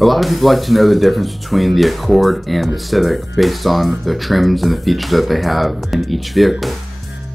A lot of people like to know the difference between the Accord and the Civic based on the trims and the features that they have in each vehicle.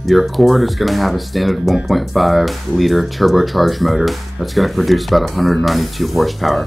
Your Accord is going to have a standard 1.5 liter turbocharged motor that's going to produce about 192 horsepower,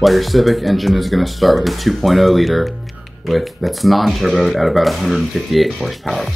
while your Civic engine is going to start with a 2.0 liter with that's non-turboed at about 158 horsepower.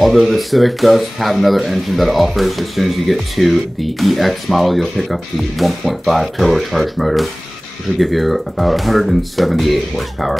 Although the Civic does have another engine that offers, as soon as you get to the EX model, you'll pick up the 1.5 turbocharged motor, which will give you about 178 horsepower.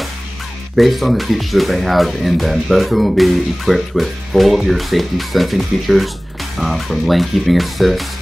Based on the features that they have in them, both of them will be equipped with full of your safety sensing features uh, from lane keeping assist,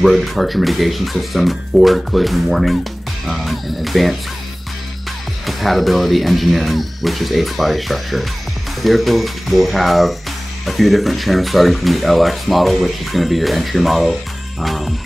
road departure mitigation system, forward collision warning, um, and advanced compatibility engineering, which is ACE body structure. The Vehicles will have a few different trims starting from the LX model, which is going to be your entry model. Um,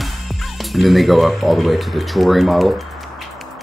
and then they go up all the way to the touring model,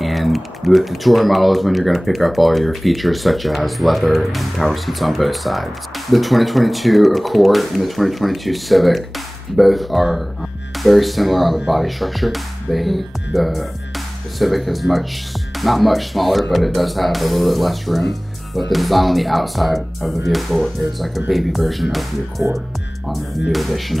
and with the touring model is when you're going to pick up all your features such as leather and power seats on both sides. The 2022 Accord and the 2022 Civic both are very similar on the body structure. They the, the Civic is much not much smaller, but it does have a little bit less room. But the design on the outside of the vehicle is like a baby version of the Accord on the new edition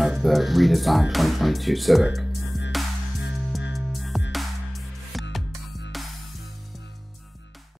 of the redesigned 2022 Civic.